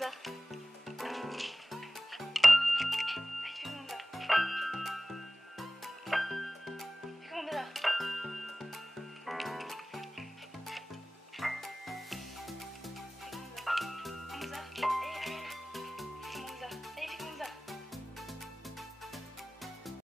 ざ。